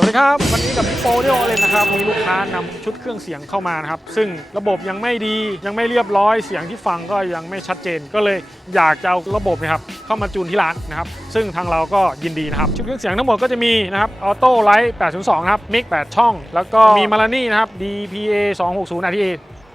สวัสดีครับ วันนี้กับพี่โปเดียวเลยนะครับมีลูกค้านำชุดเครื่องเสียงเข้ามานะครับ ซึ่งระบบยังไม่ดียังไม่เรียบร้อยเสียงที่ฟังก็ยังไม่ชัดเจน ก็เลยอยากจะเอาระบบนะครับเข้ามาจูนที่ร้านนะครับ ซึ่งทางเราก็ยินดีนะครับ ชุดเครื่องเสียงทั้งหมดก็จะมีนะครับออโต้ไลท์802นะครับมิก8ช่อง แล้วก็มีมารานี่นะครับ DPA 260 RTA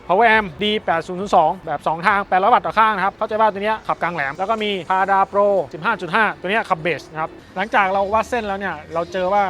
Power Amp D8002 แบบ 2 ทาง 800 วัตต์ต่อข้างนะครับ เข้าใจว่าตัวนี้ขับกลางแหลม แล้วก็มี Pada Pro 15.5 ตัวนี้ขับเบสนะครับ หลังจากเราวัดเส้นแล้วเนี่ย เราเจอว่า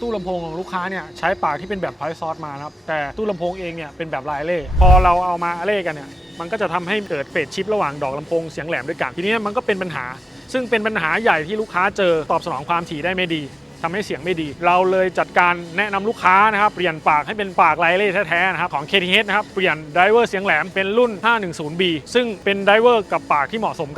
ตู้ลำโพงของลูกค้าเนี่ยใช้ปากที่เป็นแบบพอยซอสมานะครับ แต่ตู้ลำโพงเองเนี่ยเป็นแบบลายเล่ พอเราเอามาเล่กันเนี่ย มันก็จะทำให้เกิดเฟดชิประหว่างดอกลำโพงเสียงแหลมด้วยกัน ทีนี้มันก็เป็นปัญหา ซึ่งเป็นปัญหาใหญ่ที่ลูกค้าเจอตอบสนองความถี่ได้ไม่ดีทำให้เสียงไม่ดี เราเลยจัดการแนะนำลูกค้านะครับเปลี่ยนปากให้เป็นปากไลเล่แท้ๆนะครับของ KTH นะครับเปลี่ยนไดเวอร์เสียงแหลมเป็นรุ่น 510B ซึ่งเป็นไดเวอร์กับปากที่เหมาะสม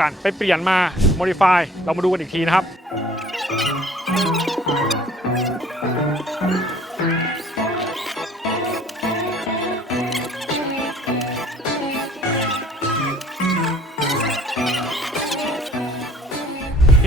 กัน ไปเปลี่ยนมา modify เรามาดูกันอีกทีนะครับ ทีเ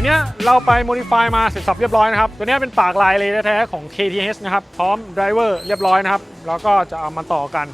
นี้ยเราไป modify มาเสร็จสับเรียบร้อยนะครับ ตัวเนี้ยเป็นปากลายเลยแท้ๆของ KTH นะครับ พร้อมไดรเวอร์เรียบร้อยนะครับ แล้วก็จะเอามาต่อกัน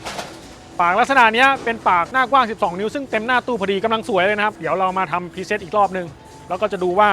ปากลักษณะเนี้ยเป็นปากหน้ากว้าง 12 นิ้ว ซึ่งเต็มหน้าตู้พอดีกำลังสวยเลยนะครับ เดี๋ยวเรามาทำพรีเซตอีกรอบนึง แล้วก็จะดูว่า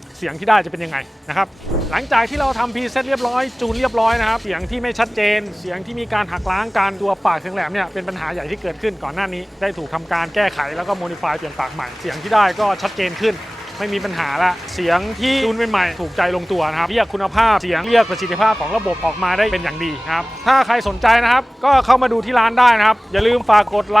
สียงที่ได้จะเป็นยังไงนะครับหลังจากที่เราทำพรีเซตเรียบร้อยจูนเรียบร้อยนะครับเสียงที่ไม่ชัดเจน เสียงที่มีการหักล้างการตัวปากเสียงแหลมเนี่ยเป็นปัญหาใหญ่ที่เกิดขึ้นก่อนหน้านี้ได้ถูกทำการแก้ไขแล้วก็โมดิฟายเปลี่ยนปากใหม่เสียงที่ได้ก็ชัดเจนขึ้นไม่มีปัญหาละเสียงที่จูนใหม่ๆถูกใจลงตัวนะครับเรียกคุณภาพเสียงเรียกประสิทธิภาพของระบบออกมาได้เป็นอย่างดีครับถ้าใครสนใจนะครับ ก็เข้ามาดูที่ร้านได้นะครับ อย่าลืมฝากกดไล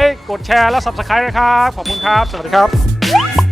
ค์กดแชร์และ subscribe นะครับขอบคุณครับ สวัสดีครับ